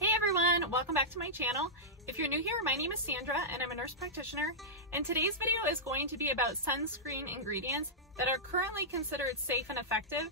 Hey everyone, welcome back to my channel. If you're new here, my name is Sandra and I'm a nurse practitioner and today's video is going to be about sunscreen ingredients that are currently considered safe and effective,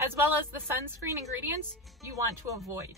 as well as the sunscreen ingredients you want to avoid.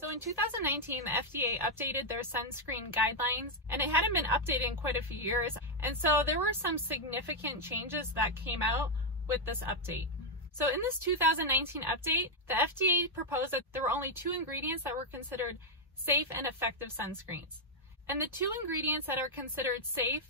So in 2019, the FDA updated their sunscreen guidelines and it hadn't been updated in quite a few years. And so there were some significant changes that came out with this update. So in this 2019 update, the FDA proposed that there were only two ingredients that were considered safe and effective sunscreens. And the two ingredients that are considered safe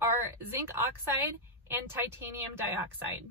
are zinc oxide and titanium dioxide.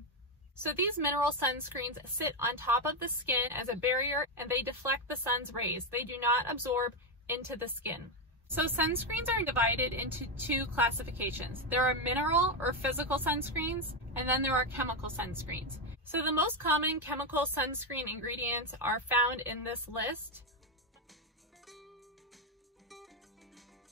So these mineral sunscreens sit on top of the skin as a barrier and they deflect the sun's rays. They do not absorb into the skin. So sunscreens are divided into two classifications. There are mineral or physical sunscreens and then there are chemical sunscreens. So the most common chemical sunscreen ingredients are found in this list.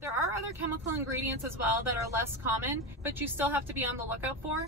There are other chemical ingredients as well that are less common, but you still have to be on the lookout for.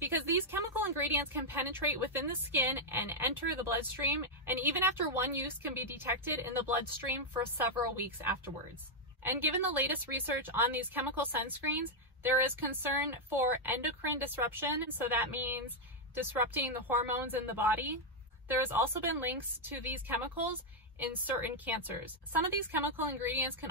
because these chemical ingredients can penetrate within the skin and enter the bloodstream, and even after one use can be detected in the bloodstream for several weeks afterwards. And given the latest research on these chemical sunscreens, there is concern for endocrine disruption, so that means disrupting the hormones in the body. There has also been links to these chemicals in certain cancers. Some of these chemical ingredients can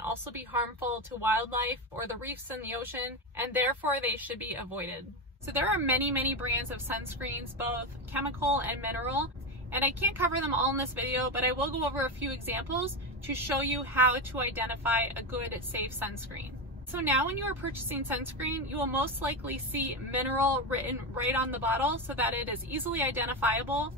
also be harmful to wildlife or the reefs in the ocean, and therefore they should be avoided. So there are many, many brands of sunscreens, both chemical and mineral, and I can't cover them all in this video, but I will go over a few examples to show you how to identify a good, safe sunscreen. So now when you are purchasing sunscreen, you will most likely see mineral written right on the bottle so that it is easily identifiable,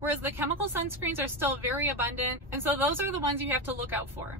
whereas the chemical sunscreens are still very abundant, and so those are the ones you have to look out for.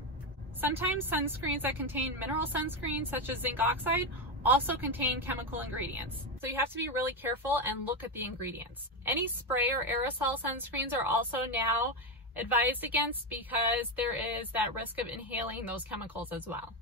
Sometimes sunscreens that contain mineral sunscreens, such as zinc oxide, also contain chemical ingredients. So you have to be really careful and look at the ingredients. Any spray or aerosol sunscreens are also now advised against because there is that risk of inhaling those chemicals as well.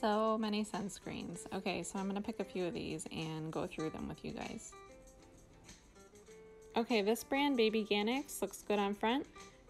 So many sunscreens. Okay, so I'm going to pick a few of these and go through them with you guys. Okay, this brand, Babyganics, looks good on front,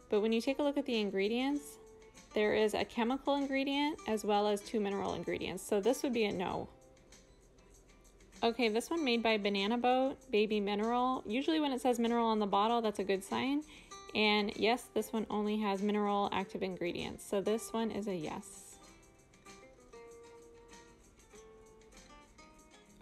but when you take a look at the ingredients, there is a chemical ingredient as well as two mineral ingredients. So this would be a no. Okay, this one made by Banana Boat, Baby Mineral. Usually when it says mineral on the bottle, that's a good sign. And yes, this one only has mineral active ingredients. So this one is a yes.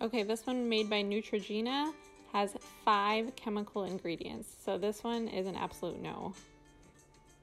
Okay, this one made by Neutrogena has five chemical ingredients. So this one is an absolute no.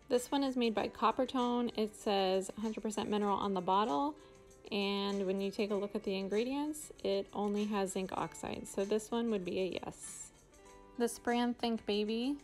This one is made by Coppertone. It says 100% mineral on the bottle. And when you take a look at the ingredients, it only has zinc oxide. So this one would be a yes. This brand Think Baby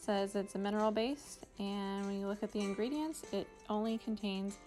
says it's a mineral based. And when you look at the ingredients, it only contains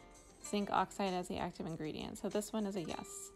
zinc oxide as the active ingredient. So this one is a yes.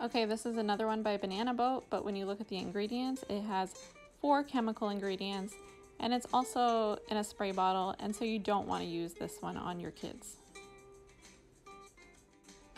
Okay, this is another one by Banana Boat, but when you look at the ingredients, it has four chemical ingredients and it's also in a spray bottle, and so you don't want to use this one on your kids.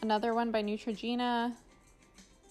Another one by Neutrogena,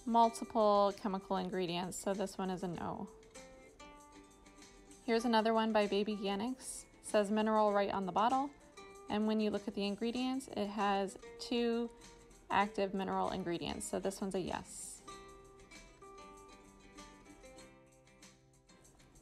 multiple chemical ingredients, so this one is a no. Here's another one by Babyganics, says mineral right on the bottle, and when you look at the ingredients, it has two active mineral ingredients, so this one's a yes.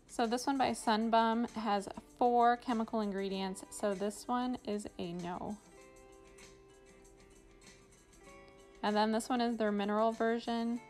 So this one by Sunbum has four chemical ingredients, so this one is a no. And then this one is their mineral version,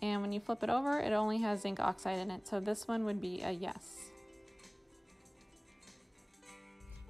and when you flip it over, it only has zinc oxide in it, so this one would be a yes.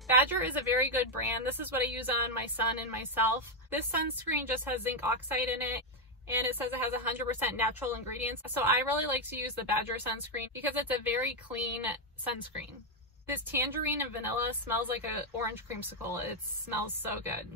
Badger is a very good brand. This is what I use on my son and myself. This sunscreen just has zinc oxide in it and it says it has 100% natural ingredients. So I really like to use the Badger sunscreen because it's a very clean sunscreen. This tangerine and vanilla smells like an orange creamsicle. It smells so good.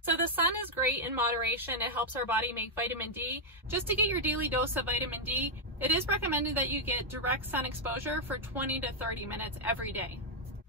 So the sun is great in moderation. It helps our body make vitamin D. Just to get your daily dose of vitamin D, it is recommended that you get direct sun exposure for 20 to 30 minutes every day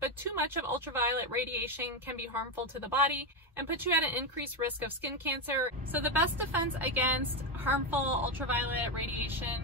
but too much of ultraviolet radiation can be harmful to the body and put you at an increased risk of skin cancer. So the best defense against harmful ultraviolet radiation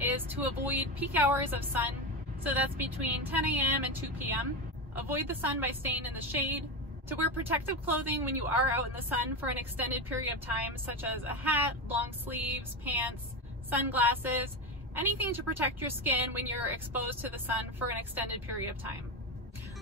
is to avoid peak hours of sun. So that's between 10 a.m. and 2 p.m. Avoid the sun by staying in the shade. To wear protective clothing when you are out in the sun for an extended period of time, such as a hat, long sleeves, pants, sunglasses, anything to protect your skin when you're exposed to the sun for an extended period of time.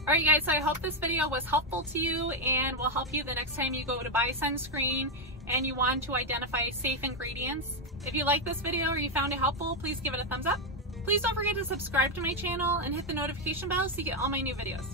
Alright guys, so I hope this video was helpful to you and will help you the next time you go to buy sunscreen and you want to identify safe ingredients. If you like this video or you found it helpful, please give it a thumbs up. Please don't forget to subscribe to my channel and hit the notification bell so you get all my new videos.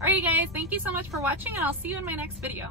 Alright guys, thank you so much for watching and I'll see you in my next video.